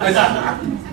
Bây.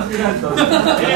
感じ。